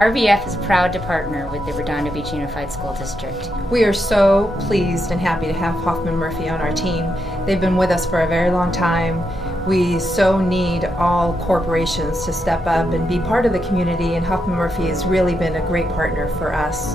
RBEF is proud to partner with the Redondo Beach Unified School District. We are so pleased and happy to have Hoffman Murphy on our team. They've been with us for a very long time. We so need all corporations to step up and be part of the community, and Hoffman Murphy has really been a great partner for us.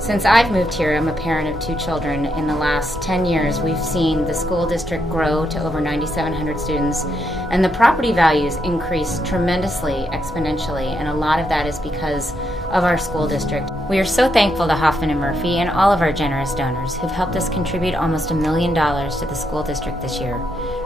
Since I've moved here, I'm a parent of two children. In the last 10 years, we've seen the school district grow to over 9,700 students, and the property values increase tremendously, exponentially, and a lot of that is because of our school district. We are so thankful to Hoffman and Murphy and all of our generous donors who've helped us contribute almost a million dollars to the school district this year.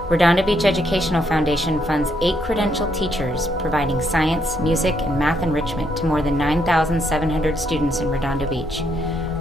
Redondo Beach Educational Foundation funds eight credentialed teachers providing science, music, and math enrichment to more than 9,700 students in Redondo Beach.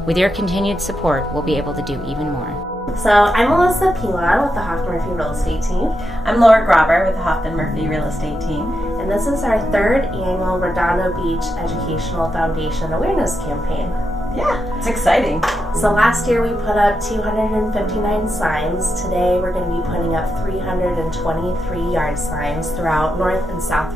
With your continued support, we'll be able to do even more. So I'm Melissa Pilon with the Hoffman Murphy Real Estate Team. I'm Laura Grauber with the Hoffman Murphy Real Estate Team. And this is our third annual Redondo Beach Educational Foundation Awareness Campaign. Yeah, it's exciting. So last year we put up 259 signs. Today we're going to be putting up 323 yard signs throughout North and South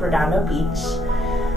Redondo Beach.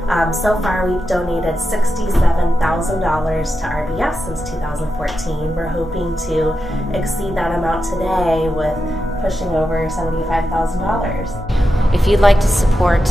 Um, so far, we've donated $67,000 to RBEF since 2014. We're hoping to exceed that amount today with pushing over $75,000. If you'd like to support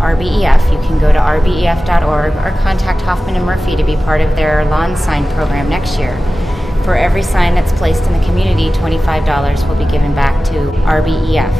RBEF, you can go to rbef.org or contact Hoffman and Murphy to be part of their lawn sign program next year. For every sign that's placed in the community, $25 will be given back to RBEF.